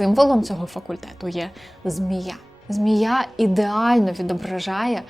Символом цього факультету є змія. Змія ідеально відображає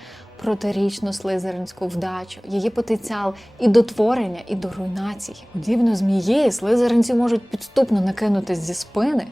протирічну слизеринську вдачу, її потенціал і до творення, і до руйнації. Подібно змії, слизеринці можуть підступно накинутись зі спини,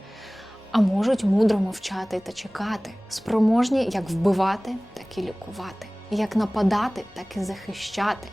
а можуть мудро мовчати та чекати, спроможні як вбивати, так і лікувати, як нападати, так і захищати,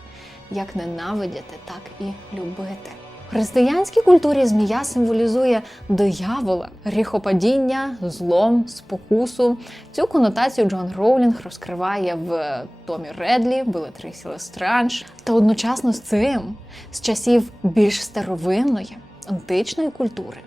як ненавидіти, так і любити. Християнській культурі змія символізує диявола, гріхопадіння, злом, спокусу. Цю конотацію Джон Роулінг розкриває в Томі Редлі, Белатрисі Лестранж. Та одночасно з цим, з часів більш старовинної античної культури,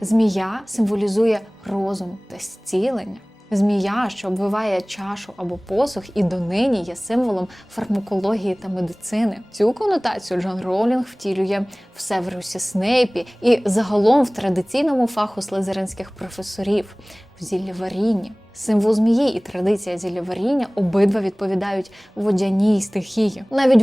змія символізує розум та зцілення. Змія, що обвиває чашу або посух, і донині є символом фармакології та медицини. Цю конотацію Джон Роулінг втілює в Северусі Снейпі і загалом в традиційному фаху слизеринських професорів в зіллєварінні. Символ змії і традиція зіллєваріння обидва відповідають водяній стихії. Навіть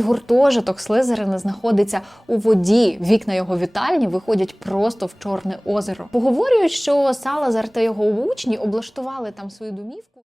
гуртожиток Слизерина знаходиться у воді. Вікна його вітальні виходять просто в Чорне озеро. Поговорюють, що Салазар та його учні облаштували там свою домівку.